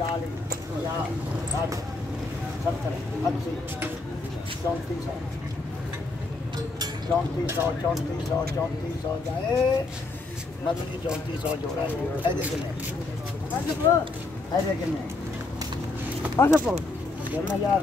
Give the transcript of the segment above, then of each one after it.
चालीस सत्तर, अस्सी, चौंतीस सौ। चौंतीस सौ चौंतीस सौ चौंतीस सौ जाए। मतलब चौंतीस सौ जोड़ा है। ऐसे किन्ने? ऐसे किन्ने? अच्छा पो कितना यार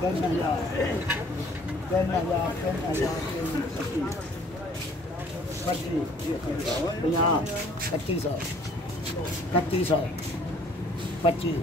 कितना पच्चीस सौ इकतीस सौ पच्चीस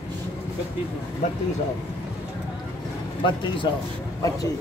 बत्तीस सौ बत्तीस सौ पच्चीस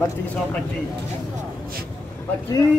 बत्तीस सौ पच्चीस पच्चीस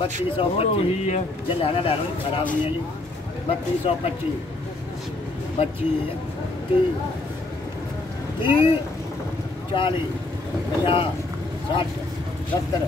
बत्तीस सौ पच्चीस जलाना डालो खराब नहीं है जी बत्तीस सौ पच्चीस पच्चीस तीस तीस चालीस पचास साठ सत्तर।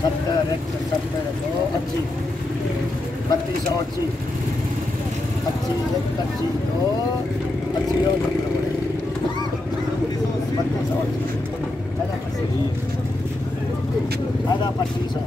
सत्तर एक सत्तर, दो अस्सी। बत्तीस सौ अस्सी। अस्सी एक अस्सी, दो अस्सी और बत्तीस सौ अस्सी। आधा पच्चीस। सौ।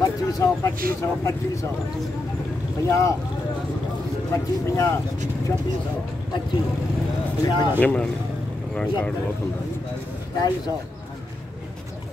पच्चीस सौ पच्चीस सौ पच्चीस सौ। भैया पच्चीस भैया चौबीस सौ, पच्चीस। भैया सताईस सौ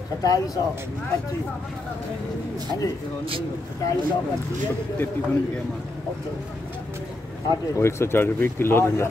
सताईस सौ पच्चीस हाँ जी सताईस सौ पच्चीस ਉਹ 140 ਰੁਪਏ ਕਿਲੋ ਦਿੰਦਾ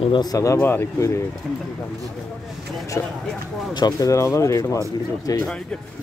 ਉਹਦਾ ਸਦਾ ਭਾਰ ਇੱਕੋ ਹੀ ਰੇਟ ਚੌਕੇ ਦਾ ਉਹਦਾ ਵੀ ਰੇਟ ਮਾਰਕੀਟ ਦੇ ਉੱਤੇ ਹੀ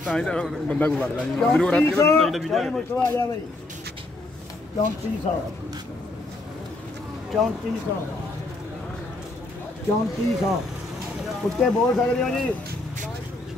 ਤਾਂ ਹੀ ਬੰਦਾ ਕੋ ਵੜਦਾ ਨਹੀਂ ਮੈਨੂੰ ਰਾਤ ਕਿਹੜਾ ਵੀਜ਼ਾ ਆ ਜਾ ਬਈ 3400 3400 चौंती सौ? कुत्ते बोल सकते हो जी?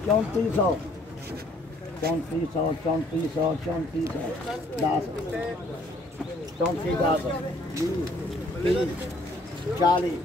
चौंती सौ? चौंती सौ? चौंती सौ? चौंती सौ? दस। चौंती दस। चालीस।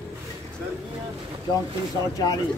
चौंतीस सौ? चालीस।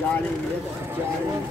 चालीस चालीस।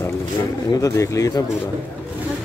चालीस। तो देख लीजिए था पूरा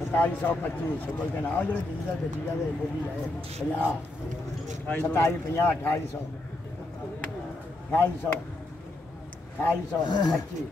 सताई सौ पच्ची छब्बी के जो चीज़ा तो बोली जाए। पंजा सताई पंजा ठाई सौ। ठाई सौ ठाई सौ पच्ची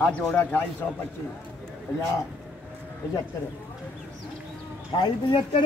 हाँ जोड़ा ठाई सौ पच्ची पंजा पचहत्तर। ठाई पचहत्तर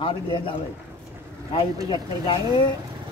हाँ भी दे जाए अठाई पचहत्तर जाए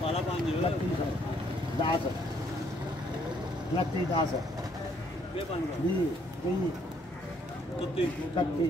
उनतीस सौ, दस। उनतीस दस। बीस, तीस ਇਕੱਤੀ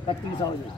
ਇਕੱਤੀ ਸੌ ਜੀ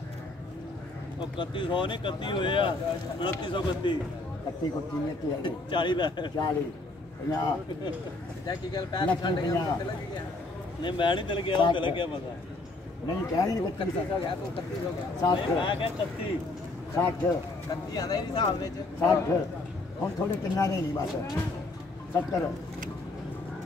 ਉਹ 3100 ਨਹੀਂ 31 ਹੋਏ ਆ 2931 ਇਕੱਤੀ ਕੁੱਤੀ ਨੇ ਕੀ ਹੈਗੇ 40 ਦਾ 40 50 ਜਾ ਕੀ ਗੱਲ ਪੈਰ ਛੱਡ ਗਿਆ ਨਹੀਂ ਮੈਂ ਨਹੀਂ ਚਲ ਗਿਆ ਉਹ ਚਲ ਗਿਆ ਪਤਾ ਨਹੀਂ ਕਹਿ ਰਹੀ ਕੁੱਤੀ ਸੌ ਗਿਆ ਤੂੰ 31 ਹੋ ਗਿਆ 60 ਮੈਂ ਕਿਹਾ 31 60 31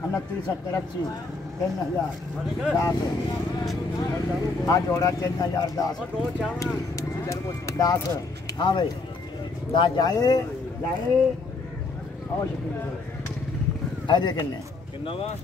ਆਂਦਾ ਇਹ ਹਿਸਾਬ ਵਿੱਚ 60 ਹੁਣ ਥੋੜੇ ਕਿੰਨਾ ਦੇ ਨਹੀਂ ਬਸ 70 29 70 80 3000 10 ਆ ਜੋੜਾ 3000 10 10 ਹਾਂ ਬਈ 10 ਜਾਏ ਲਾਏ ਆਓ ਸ਼ਕੀਲ ਇਹਦੇ ਕਿੰਨੇ ਕਿੰਨਾ ਵਾ